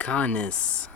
Canis.